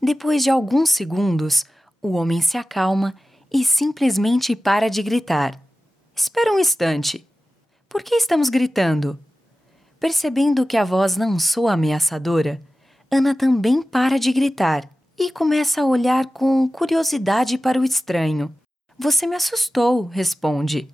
Depois de alguns segundos, o homem se acalma e simplesmente para de gritar. Espera um instante. Por que estamos gritando? Percebendo que a voz não soa ameaçadora, Ana também para de gritar e começa a olhar com curiosidade para o estranho. Você me assustou, responde.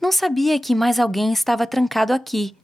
Não sabia que mais alguém estava trancado aqui.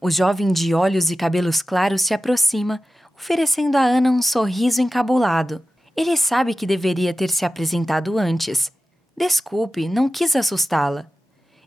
O jovem de olhos e cabelos claros se aproxima, oferecendo a Ana um sorriso encabulado. Ele sabe que deveria ter se apresentado antes. Desculpe, não quis assustá-la.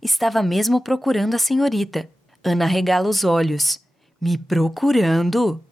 Estava mesmo procurando a senhorita. Ana regala os olhos. Me procurando?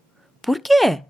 Por quê?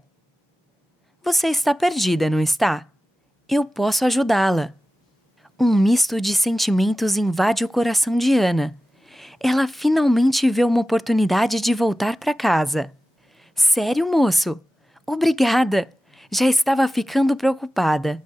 Você está perdida, não está? Eu posso ajudá-la. Um misto de sentimentos invade o coração de Ana. Ela finalmente vê uma oportunidade de voltar para casa. Sério, moço? Obrigada! Já estava ficando preocupada.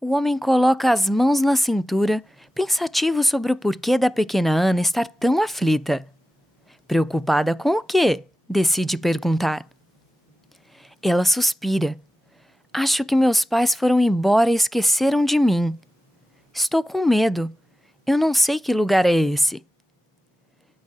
O homem coloca as mãos na cintura, pensativo sobre o porquê da pequena Ana estar tão aflita. Preocupada com o quê? decide perguntar. Ela suspira. Acho que meus pais foram embora e esqueceram de mim. Estou com medo. Eu não sei que lugar é esse.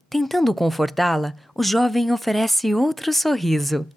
Tentando confortá-la, o jovem oferece outro sorriso.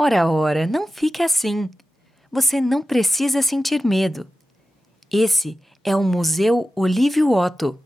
Ora, ora, não fique assim. Você não precisa sentir medo. Esse é o Museu Olívio Otto.